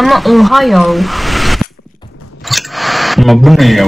Oha ya. Ama bu ne ya?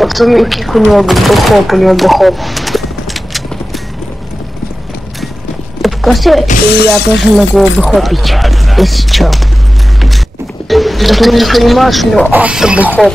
Пацаны, яких у него бэхоп, у него бэхоп. В курсе я тоже могу бэхопить, если чё. Да ты не понимаешь, у него авто бэхоп.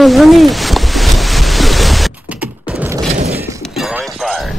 Позвони. Throwing fire.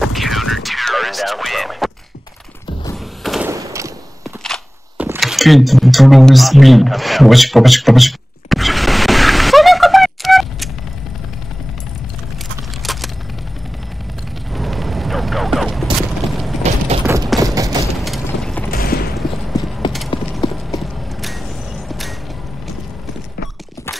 Laying Counter-terrorists down win. throwing. Кинь, трудовый змей. Папочек, папочек, папочек. Go,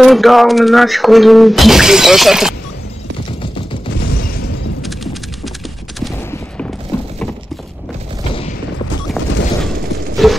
Туда, он нафиг он не тикает.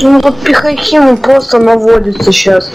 Ну вот Пихахим просто наводится сейчас.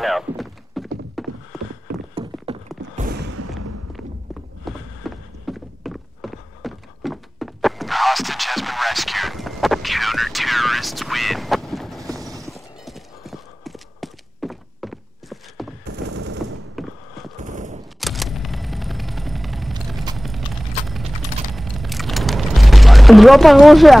dropa 11 A.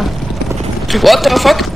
What the fuck?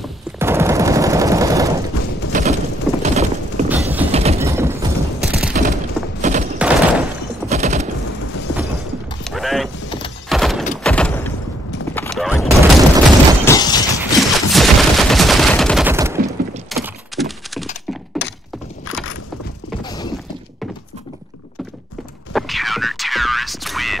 Win.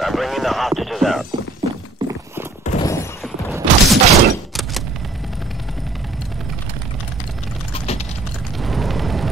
I'm bringing the hostages out.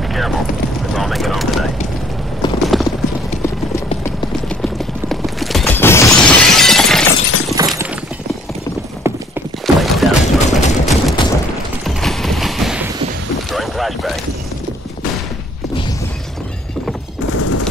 Be careful. Let's all make it home tonight.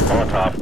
Molotov.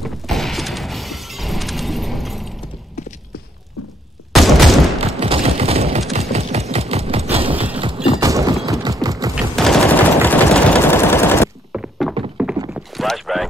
Flashbang.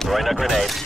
Throwing a grenade.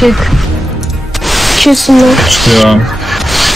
Çık. Kesin lan. Çıkıyorum.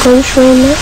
Konuşmayın lan.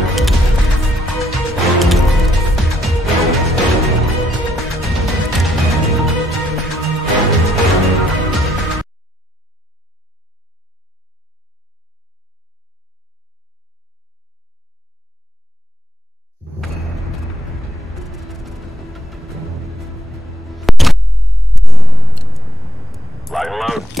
alone.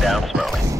Down smoke.